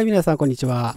はい、皆さんこんにちは。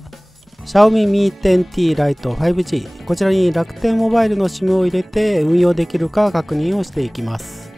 Xiaomi Mi 10T Lite 5G。こちらに楽天モバイルの SIM を入れて運用できるか確認をしていきます。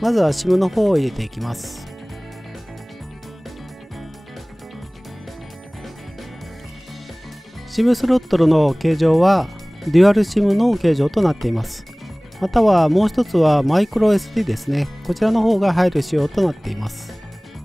まずは SIM の方を入れていきます。SIM スロットルの形状はデュアル SIM の形状となっています。またはもう一つはマイクロ SD ですね。こちらの方が入る仕様となっています。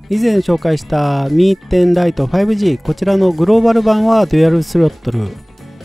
以前紹介した Mi 10 Lite 5G こちらのグローバル版はデュアルスロットル。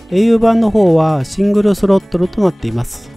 au 版の方はシングルスロットルとなっています。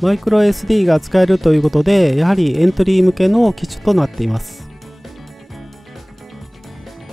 マイクロ SD が使えるということでやはりエントリー向けの機種となっています。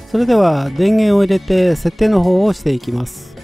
それでは電源を入れて設定の方をしていきます。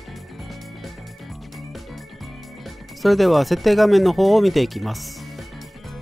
それでは設定画面の方を見ていきます。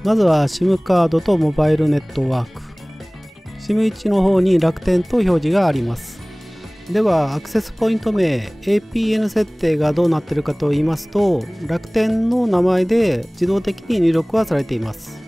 まずは SIM カードとモバイルネットワーク。SIM1 の方に楽天と表示があります。ではアクセスポイント名 APN 設定がどうなっているかと言いますと楽天の名前で自動的に入力はされています。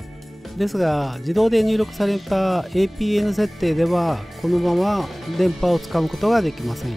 ですが自動で入力された APN 設定ではこのまま電波をつかむことができません。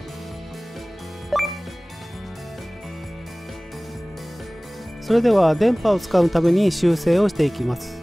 それでは電波を使うために修正をしていきます。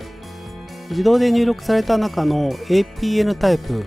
自動で入力された中の APN タイプ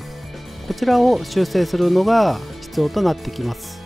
こちらを修正するのが必要となってきます。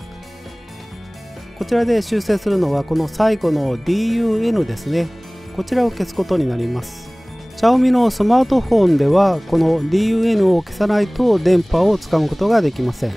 こちらで修正するのはこの最後の DUN ですね。こちらを消すことになります。Xiaomi のスマートフォンではこの DUN を消さないと電波をつかむことができません。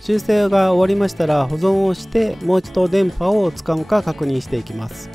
修正が終わりましたら保存をしてもう一度電波をつかむか確認していきます。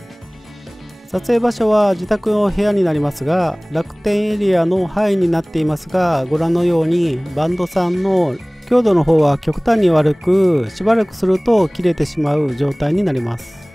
撮影場所は自宅の部屋になりますが楽天エリアの範囲になっていますがご覧のようにバンドさんの強度の方は極端に悪くしばらくすると切れてしまう状態になります。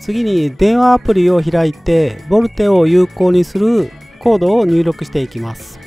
次に電話アプリを開いてボルテを有効にするコードを入力していきます。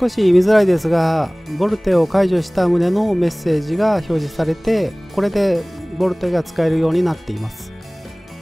少し見づらいですがボルテを解除した旨のメッセージが表示されてこれでボルテが使えるようになっています。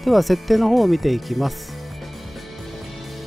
では設定の方を見ていきます。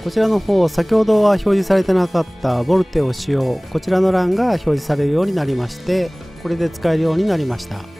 こちらの方先ほどは表示されてなかったボルテを使用。こちらの欄が表示されるようになりましてこれで使えるようになりました。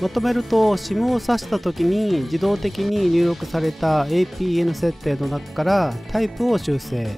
まとめると SIM を挿した時に自動的に入力された APN 設定の中からタイプを修正。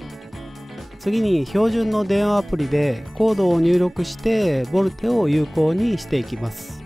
次に標準の電話アプリでコードを入力してボルテを有効にしていきます。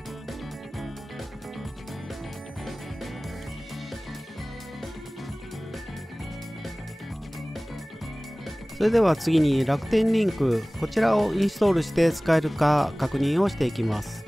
それでは次に楽天リンクこちらをインストールして使えるか確認をしていきます。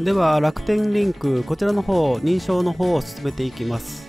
では楽天リンクこちらの方認証の方を進めていきます。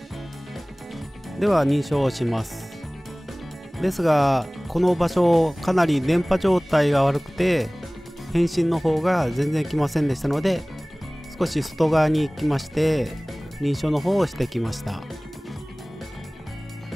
では認証をします。ですがこの場所かなり電波状態が悪くて返信の方が全然来ませんでしたので少し外側に行きまして認証の方をしてきました。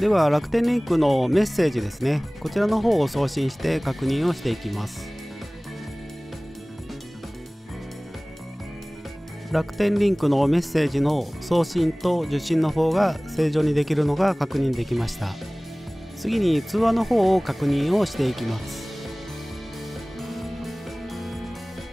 では楽天リンクのメッセージですね。こちらの方を送信して確認をしていきます。楽天リンクのメッセージの送信と受信の方が正常にできるのが確認できました。次に通話の方を確認をしていきます。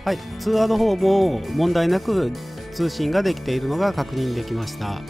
はい通話の方も問題なく通信ができているのが確認できました。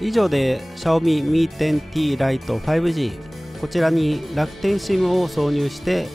以上で Xiaomi Mi 10T Lite 5G こちらに楽天 SIM を挿入して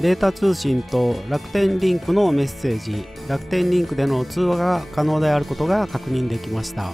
データ通信と楽天リンクのメッセージ楽天リンクでの通話が可能であることが確認できました。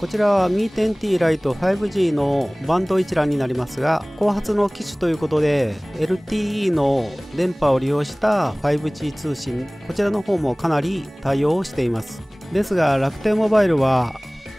こちらは Mi10T ライト 5G のバンド一覧になりますが後発の機種ということで LTE の電波を利用した 5G 通信こちらの方もかなり対応しています。ですが楽天モバイルは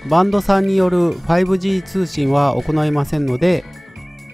バンドさんによる 5G 通信は行いませんので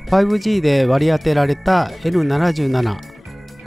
5G で割り当てられた N77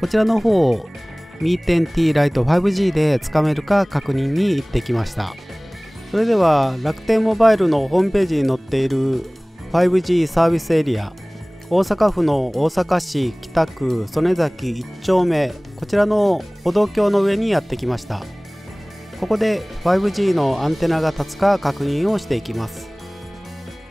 こちらの方を Mi10T ライト 5G でつかめるか確認に行ってきました。それでは楽天モバイルのホームページに載っている 5G サービスエリア大阪府の大阪市北区曽根崎1丁目こちらの歩道橋の上にやってきました。ここで 5G のアンテナが立つか確認をしていきます。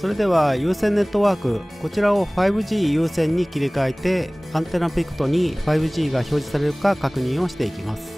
それでは有線ネットワークこちらを 5G 優先に切り替えてアンテナピクトに 5G が表示されるか確認をしていきます。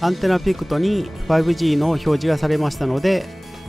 アンテナピクトに 5G の表示がされましたので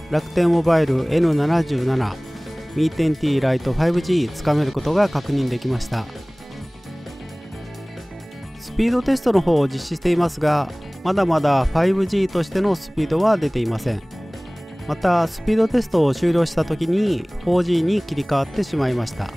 楽天モバイル N77 Mi10T ライト 5G つかめることが確認できました。スピードテストの方を実施していますがまだまだ 5G としてのスピードは出ていません。またスピードテストを終了した時に 4G に切り替わってしまいました。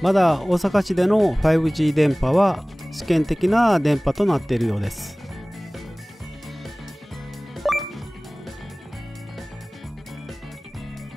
まだ大阪市での 5G 電波は試験的な電波となっているようです。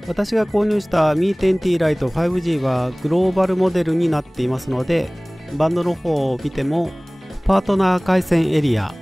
私が購入した Mi10T ライト 5G はグローバルモデルになっていますのでバンドの方を見てもパートナー回線エリア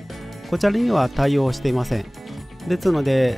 こちらには対応していません。ですので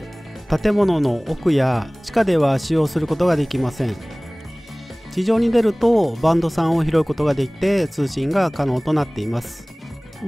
建物の奥や地下では使用することができません。地上に出るとバンド3を拾うことができて通信が可能となっています。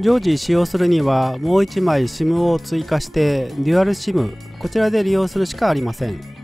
常時使用するにはもう1枚 SIM を追加してデュアル SIM こちらで利用するしかありません。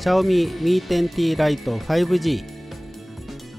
Xiaomi Mi 10T Lite 5G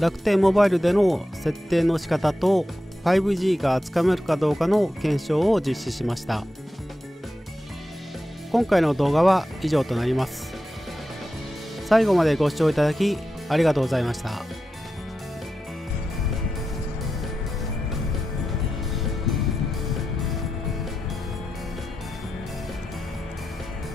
楽天モバイルでの設定の仕方と 5G がつかめるかどうかの検証を実施しました。今回の動画は以上となります。最後までご視聴いただきありがとうございました。